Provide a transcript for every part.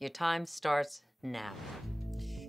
Your time starts now.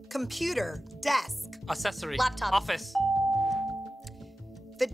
Computer, desk, Accessory. Laptop. Office. the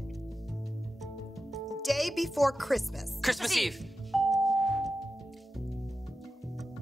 day before Christmas. Christmas Eve.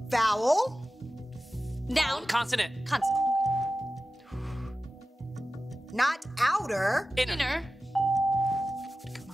Vowel, Noun. Consonant. Consonant. not outer. Inner. Inner.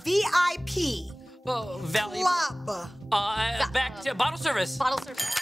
VIP, Oh, valuable. club. Uh, back to bottle service. Bottle service.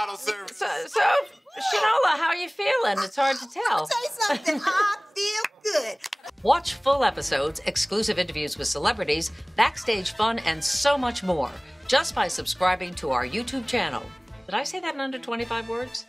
Bottle service. So, so Shanola, how are you feeling? It's hard to tell. Say something. I feel good. Watch full episodes, exclusive interviews with celebrities, backstage fun, and so much more just by subscribing to our YouTube channel. Did I say that in under 25 words?